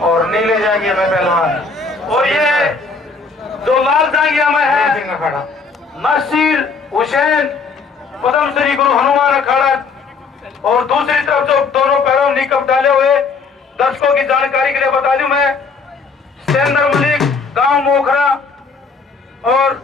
और नीले जाएँगे मैं पहलवान और ये दो लाल जांगिया में है। नसीर हुसैन पदम श्री गुरु हनुमान अखाड़ा और दूसरी तरफ़ जो दोनों पैरों में निकब डाले हुए दर्शकों की जानकारी के लिए बता दूँ मैं सेंदर मलिक गाँव मोखरा और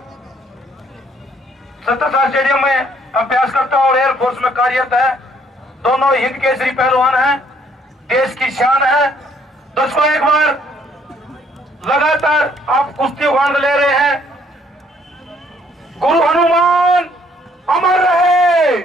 सत्तर स्टेडियम में अभ्यास करता और एयरफोर्स में कार्यरत है। दोनों हिंद केसरी पहलवान हैं। देश की शान है। दोस्तों एक बार लगातार आप कुश्ती उखाड़ ले रहे हैं। गुरु हनुमान, अमर रहे।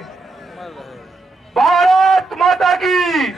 भारत माता की।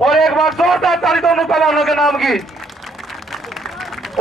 और एक बार जोरदार ताली दोनों पहलवानों के नाम की।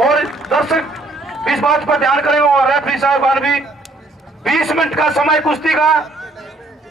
और दर्शक, इस बात पर ध्यान करेंगे और रेफरी साहबान भी 20 मिनट का समय कुश्ती का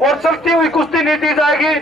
और चलती हुई कुश्ती दी जाएगी।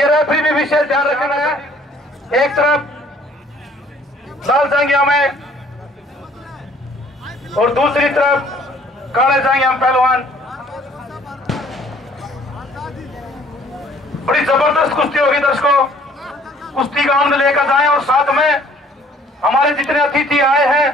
ये रेफरी भी विशेष ध्यान रखना है। एक तरफ़ लाल जांगिया में और दूसरी तरफ़ काले जांगिया पहलवान। बड़ी ज़बरदस्त कुश्ती होगी दर्शकों। कुश्ती का आनंद लेकर जाए और साथ में हमारे जितने अतिथि आए हैं,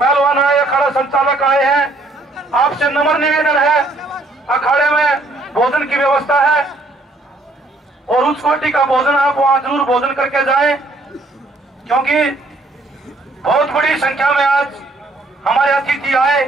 पहलवान आए, अखाड़ा संचालक आए हैं, आपसे नम्र निवेदन है, अखाड़े में भोजन की व्यवस्था है। और उस कोटि का भोजन आप वहाँ ज़रूर भोजन करके जाएँ, क्योंकि बहुत बड़ी संख्या में आज हमारे अतिथि आए।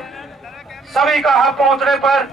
सभी का हक पहुँचने पर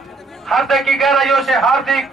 हृदय की गहराइयों से हार्दिक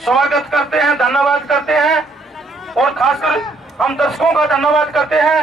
स्वागत करते हैं, धन्यवाद करते हैं। और खासकर हम दर्शकों का धन्यवाद करते हैं।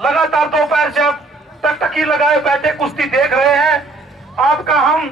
लगातार दोपहर से अब टकटकी लगाए बैठे कुश्ती देख रहे हैं। आपका हम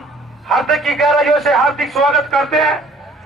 हृदय की गहराइयों से हार्दिक स्वागत करते हैं,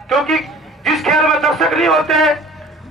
क्योंकि जिस खेल में दर्शक नहीं होते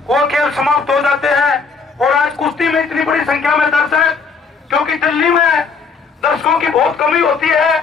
वो खेल समाप्त हो जाते हैं। और आज कुश्ती में इतनी बड़ी संख्या में दर्शक, क्योंकि दिल्ली में दर्शकों की बहुत कमी होती है,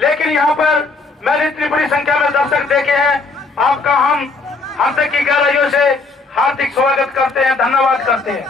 लेकिन यहाँ पर मैंने इतनी बड़ी संख्या में दर्शक देखे हैं। आपका हम हृदय की गहराइयों से हार्दिक स्वागत करते हैं, धन्यवाद करते हैं।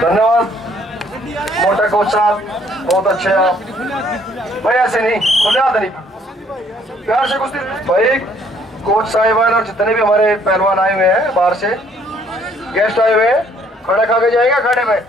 धन्यवाद। मोटा कोच साहब बहुत अच्छे। आप भाई, ऐसे नहीं, खुले हाथ नहीं। प्यार से कुछ भाई, कोच साहिबान और जितने भी हमारे पहलवान आए हुए हैं बाहर से, गेस्ट आए हुए हैं खाना खा के जाएँगे खाने में?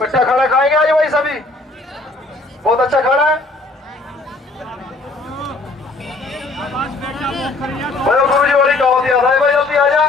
कट्टा खाना खाएँगे आज भाई सभी? बहुत अच्छा खाना है। भाई गुरु जी वाली कहो दिया था भाई, जल्दी आ जा।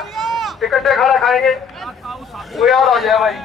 इकट्ठे खाना खाएँगे। वो याद आ जाए भाई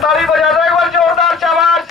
ताली बजा दो एक बार जोरदार शाबाश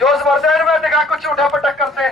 जोश भरते उठा पटक करते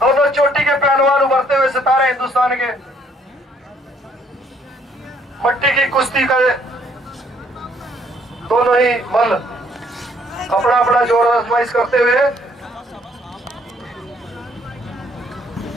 दोनों चोटी के पहलवान उभरते हुए सितारे हिंदुस्तान के। मट्टी की कुश्ती का दोनों ही मल अपना अपना ज़ोर आजमाइश करते हुए।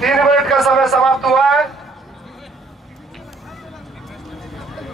तीन मिनट का समय समाप्त हुआ है।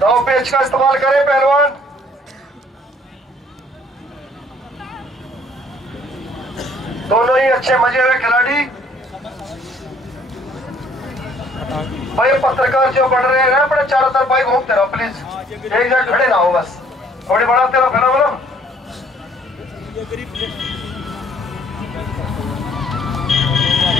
दाव पेच का इस्तेमाल करें पहलवान। दोनों ही अच्छे, मज़े हुए खिलाड़ी। भाई, पत्रकार जो बढ़ रहे हैं अपने चारों तरफ़ भाई घूमते रहो प्लीज़ एक जगह खड़े ना हो बस। थोड़ी बढ़ाते रहो फिर बोलो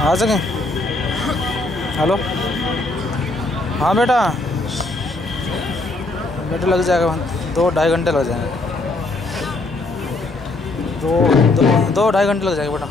आ सकें हेलो। हाँ बेटा। बेटा लग जाएगा दो ढाई घंटे लग जाएँगे। दो दो ढाई घंटे लग जाएँगे बेटा।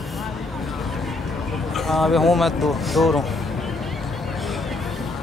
हाँ अभी हूँ मैं दो, दूर हूँ।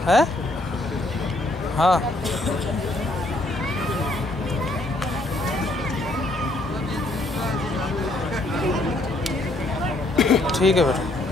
है? हाँ। ठीक है बेटा।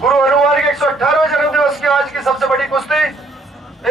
गुरु हनुमान के एक सौ अठारहवें जन्मदिवस की आज की सबसे बड़ी कुश्ती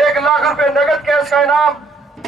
एक लाख रुपए नगद कैश का इनाम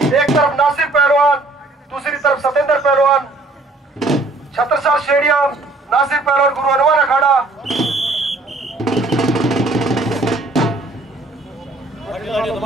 एक तरफ़ नासिर पहलवान दूसरी तरफ़ सतेंद्र पहलवान छत्रसाल स्टेडियम नासिर पहलवान गुरु हनुमान अखाड़ा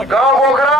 गाँव गोखरा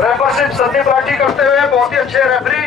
रेफरशिप संदीप राठी करते हुए बहुत ही अच्छे रेफरी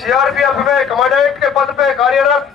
सीआरपीएफ में कमांडेंट के पद पे कार्यरत।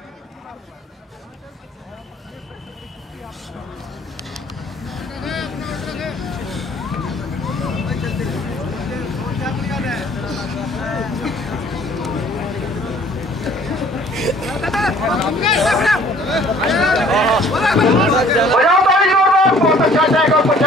बजाओ ताली बहुत अच्छा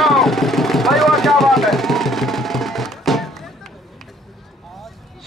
और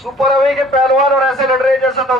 सुपर अवे के पहलवान और ऐसे लड़ रहे जैसे तो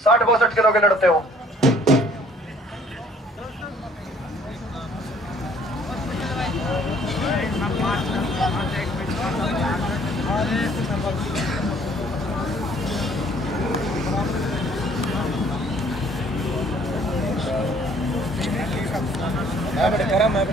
साठ बासठ किलो के लड़ते हो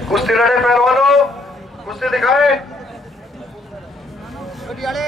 कुश्ती लड़े पहलवानों कुश्ती दिखाए कुश्ती लड़े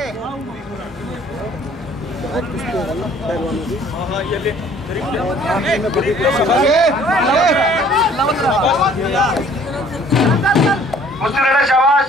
शाबाश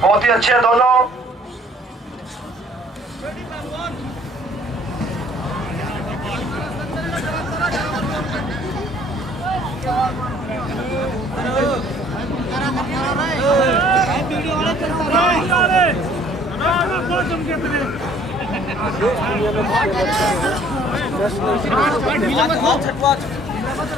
बहुत ही अच्छे हैं दोनों।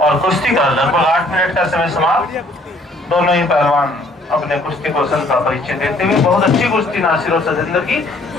और कुश्ती का लगभग आठ मिनट का समय समाप्त। दोनों ही पहलवान अपने कुश्ती कौशल का परिचय देते हुए बहुत अच्छी कुश्ती, नासिर और सजिंदर की।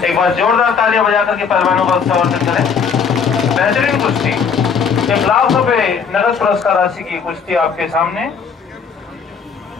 एक बार जोरदार तालियाँ बजा करके पहलवानों का समर्थन करें बेहतरीन कुश्ती। रुपए नगद पुरस्कार राशि की कुश्ती आपके सामने।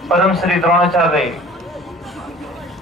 परम श्री द्रोणाचार्य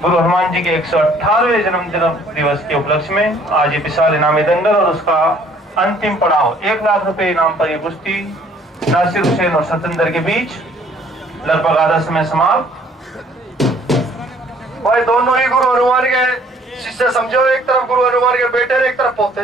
गुरु हनुमान जी के एक सौ जन्म दिवस के उपलक्ष्य में आज विशाल इनामी दंगल और उसका अंतिम पड़ाव, एक लाख रुपए इनाम पर यह कुश्ती नासिर हुसैन और सतेंद्र के बीच लगभग आधा समय समाप्त। भाई, दोनों ही गुरु हनुमान के शिष्य समझो, एक तरफ़ गुरु हनुमान के बेटे एक तरफ़ पोते।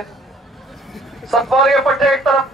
सतपाल के पट्टे एक तरफ़।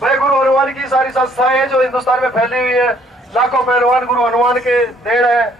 भाई गुरु हनुमान की सारी संस्थाएँ हैं जो हिंदुस्तान में फैली हुई है। लाखों पहलवान गुरु हनुमान के देड़ है।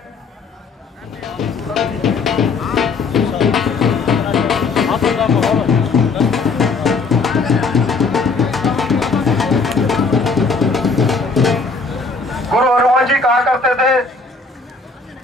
गुरु हनुमान जी कहा करते थे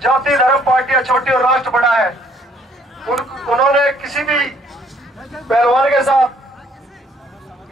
जाति धर्म पार्टियाँ छोटी और राष्ट्र बड़ा है। उन, उन्होंने किसी भी पहलवान के साथ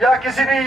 या किसी भी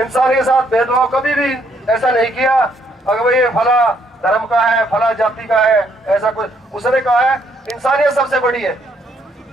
इंसान के साथ भेदभाव कभी भी ऐसा नहीं किया, अगर भाई ये फला धर्म का है, फला जाति का है, ऐसा कुछ उसने कहा है, इंसानियत सबसे बड़ी है।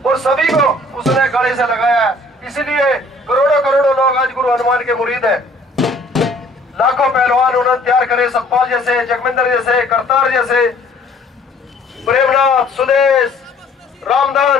और सभी को उसने गले से लगाया है। इसीलिए करोड़ों करोड़ों लोग आज गुरु हनुमान के मुरीद है। लाखों पहलवान उन्होंने तैयार करे, सतपाल जैसे, जगमिंदर जैसे, करतार जैसे, प्रेमनाथ, सुदेश रामदान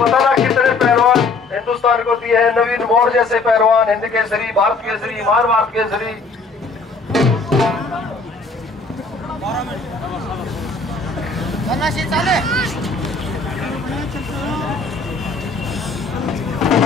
पता ना कितने पहलवान हिंदुस्तान को दिए हैं। नवीन मोर जैसे पहलवान हिंद केसरी, भारत केसरी महान भारत केसरी।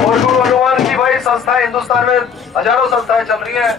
और गुरु हनुमान की भाई संस्थाएँ हिंदुस्तान में हज़ारों संस्थाएँ चल रही हैं।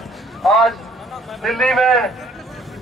आज दिल्ली में,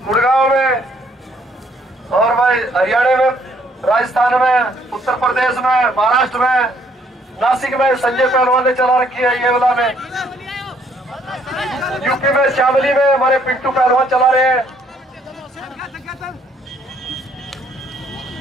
गुड़गांव में और भाई हरियाणा में राजस्थान में, उत्तर प्रदेश में, महाराष्ट्र में, नासिक में संजय पहलवान ने चला रखी है ये वाला में यूपी में शामली में हमारे पिंटू पहलवान चला रहे हैं।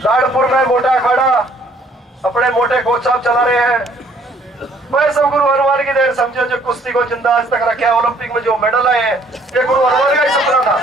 लाडपुर में मोटा अखाड़ा, अपने मोटे कोच साहब चला रहे हैं। मैं सब गुरु हनुमान की देर समझो जो कुश्ती को ज़िंदा आज तक रखे ओलंपिक में जो मेडल आए ये गुरु हनुमान का ही सपना था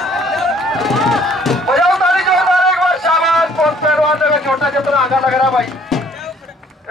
बजाओ ताली जोरदार एक बार शाबाश बहुत पहलवान लगा छोटा जितना आगा लग रहा है भाई।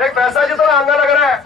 एक पैसा जितना आगा लग रहा है।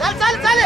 चल चल चल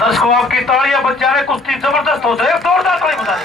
दर्शकों आपकी तालियाँ बच जा रहे कुश्ती ज़बरदस्त हो जाए जोरदार ताली बजाए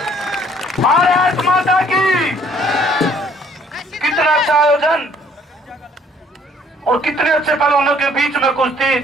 भारत माता की। कितना अच्छा आयोजन। और कितने अच्छे पहलवानों के बीच में कुश्ती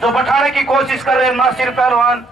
जो बैठाने की कोशिश कर रहे हैं नासिर पहलवान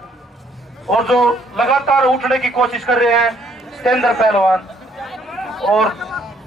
और जो लगातार उठने की कोशिश कर रहे हैं सिकंदर पहलवान। और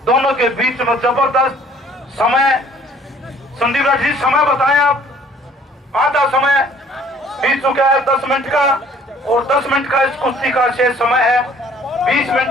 दोनों के बीच में ज़बरदस्त समय। संदीप राज जी, समय बताएँ आप। आधा समय बीत चुका है, दस मिनट का। और दस मिनट का इस कुश्ती का शेष समय है। बीस मिनट।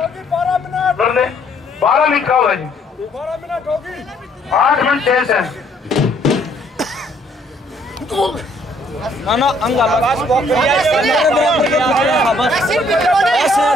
बारह मिनट का हुआ जी आठ मिनट शेष है ना ना अंगा बस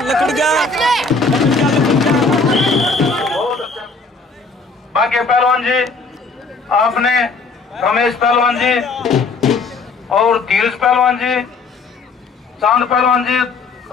लकड़ गया। बाकी पहलवान जी आपने रमेश पहलवान जी और धीरज पहलवान जी चाँद पहलवान जी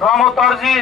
राम अवतार जी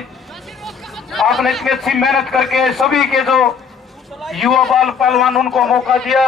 आपने इतनी अच्छी मेहनत करके सभी के जो युवा बाल पहलवान उनको मौका दिया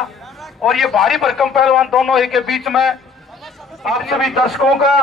और ये भारी भरकम पहलवान दोनों एक के बीच में आप सभी दर्शकों का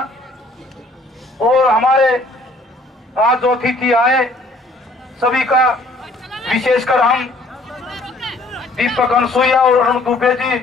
और हमारे आज जो अतिथि आए, सभी का विशेषकर हम दीपक अनसुईया और अरुण दुबे जी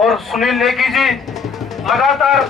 और सुनील नेगी जी लगातार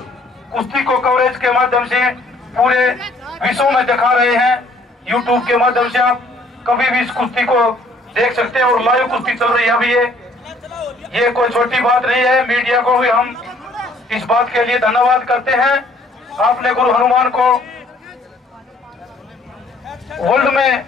कुश्ती को कवरेज के माध्यम से पूरे विश्व में दिखा रहे हैं। यूट्यूब के माध्यम से आप कभी भी इस कुश्ती को देख सकते हैं और लाइव कुश्ती चल रही है अभी ये। ये कोई छोटी बात नहीं है मीडिया को भी हम इस बात के लिए धन्यवाद करते हैं। आपने गुरु हनुमान को वर्ल्ड में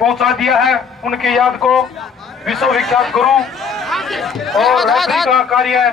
पहुँचा दिया है उनकी याद को विश्वविख्यात गुरु और रेफरी का कार्य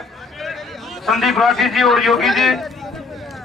संदीप राठी जी और योगी जी।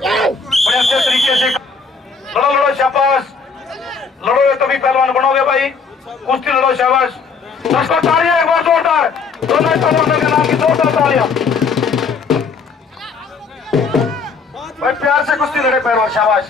बड़े अच्छे तरीके से लड़ो लड़ो शाबाश। लड़ोगे तभी पहलवान बनोगे भाई। कुश्ती लड़ो शाबाश। दर्शकों तालियाँ, एक बार जोरदार। दोनों पहलवानों के नाम की जोरदार तालियाँ। भाई, प्यार से कुश्ती लड़े पहलवान शाबाश।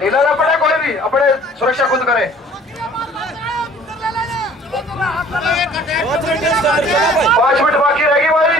ढीला ना पड़े, कोई भी अपने सुरक्षा खुद करे। पाँच मिनट बाकी रहेगी भाई।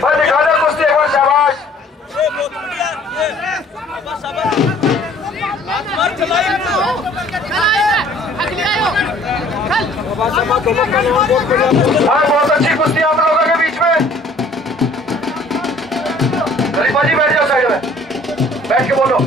भाई, दिखा दो कुश्ती एक बार शाबाश हाँ बहुत अच्छी कुश्ती आप लोगों के बीच में। जी बैठ जाओ साइड में। बैठ के बोलो।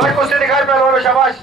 भाई कुश्ती दिखाए पहलवानों शाबाश।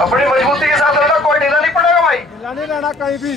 अपनी मजबूती के साथ रहना कोई ढीला नहीं पड़ेगा भाई। नहीं रहना कहीं भी।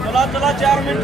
चला चला चार मिनट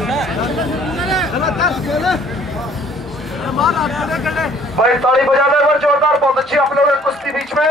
भाई, ताली बजा दो बार जोरदार, बहुत अच्छी आप लोगों कुश्ती बीच में।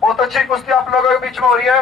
बहुत अच्छी कुश्ती आप लोगों के बीच में हो रही है।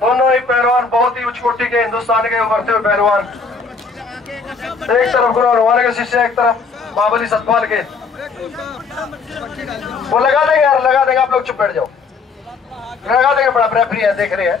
दोनों ही पहलवान बहुत ही उच्च कोटि के हिंदुस्तान के उभरते हुए पहलवान। एक तरफ़ गुरु हनुमान के शिष्य, एक तरफ़ बाबली सतपाल के। वो लगा देंगे यार, लगा देंगे, आप लोग चुप बैठ जाओ। लगा देंगे, बड़ा रेफरी है, देख रहे हैं।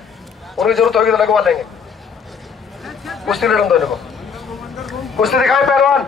उनकी ज़रूरत होगी तो लगवा लेंगे। कुश्ती लड़न दोनों को। कुश्ती दिखाए, पहलवान।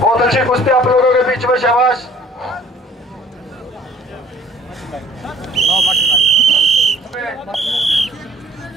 बहुत अच्छी कुश्ती आप लोगों के बीच में, शाबाश।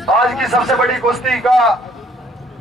आज की सबसे बड़ी कुश्ती का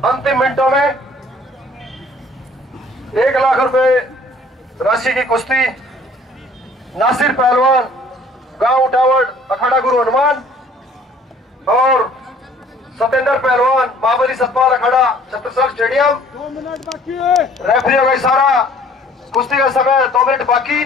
अंतिम मिनटों में एक लाख रुपए राशि की कुश्ती। नासिर पहलवान, गाँव उठावट, अखाड़ा गुरु हनुमान और सतेंद्र पहलवान, बाबरी सतपाल अखाड़ा छत्रसाल स्टेडियम। रेफरियों का इशारा कुश्ती का समय दो मिनट बाकी।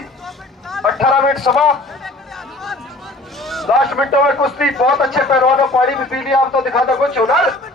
अठारह मिनट समाप्त। लास्ट मिनटों में कुश्ती, बहुत अच्छे पहलवानों पानी भी पी लिया। आप तो दिखा दो कुछ हुनर।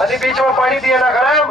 अभी बीच में पानी दिए ना गरम।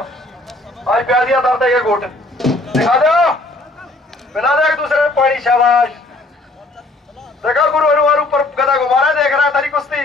आज प्याज दिया दर्द है ये घोट। दिखा दो। पिला दो एक दूसरे में पानी शाबाश। देखा गुरु अनुवार ऊपर गदा घुमा रहा है देख रहा है तारी कुश्ती।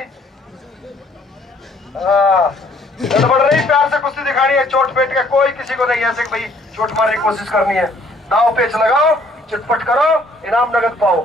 हाँ, गड़बड़ नहीं प्यार से कुश्ती दिखानी है चोट पेट के कोई किसी को नहीं ऐसे भाई चोट मारने की कोशिश करनी है। दाव पेच लगाओ चिटपट करो इनाम नगद पाओ।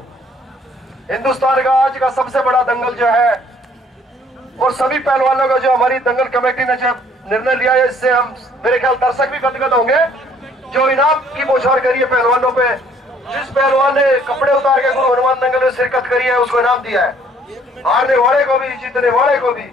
हिंदुस्तान का आज का सबसे बड़ा दंगल जो है और सभी पहलवानों का जो हमारी दंगल कमेटी ने जो निर्णय लिया है इससे हम मेरे ख्याल दर्शक भी गदगद होंगे। जो इनाम की बौछार करी है पहलवानों पे जिस पहलवान ने कपड़े उतार के गुरु हनुमान दंगल में शिरकत करी है उसको इनाम दिया है। हारने वाले को भी जीतने वाले को भी।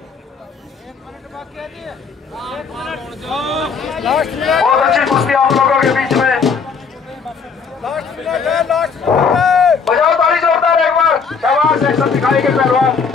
बहुत अच्छी कुश्ती आप लोगों के बीच में। बजाओ ताली जोरदार एक बार। शाबाश एक्शन दिखाएँगे पहलवान।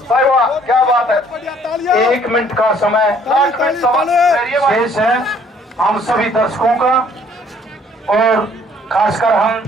भाई वाह क्या बात है? एक मिनट का समय। शेष है। हम सभी दर्शकों का और खासकर हम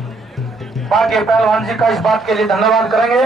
बाकी पहलवान जी का इस बात के लिए धन्यवाद करेंगे।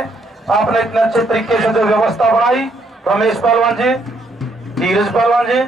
आपने इतने अच्छे तरीके से जो व्यवस्था बनाई रमेश पहलवान जी धीरज पहलवान जी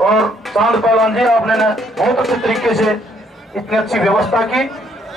और चाँद पहलवान जी आपने बहुत अच्छे तरीके से इतनी अच्छी व्यवस्था की।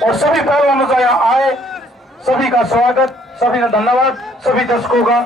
और सभी पहलवानों का यहाँ आए सभी का स्वागत। सभी का धन्यवाद, सभी दर्शकों का।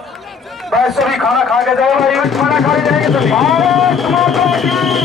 भाई, सभी खाना खा के जाओ भाई। खाना खा के जाएँगे तो